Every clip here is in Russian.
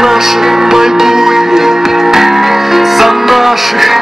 наших пойду я, за наших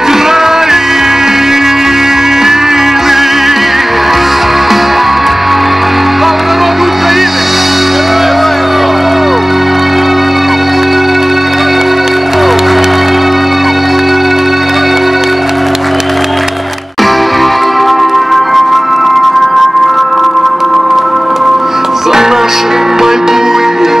за наших Майбуйни,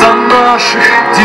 за наших детей.